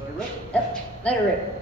Let it rip. Yep, let it rip.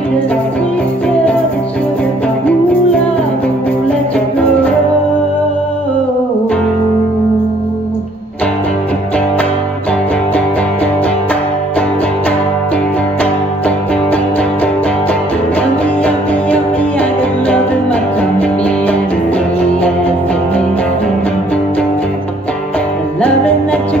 let you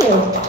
没有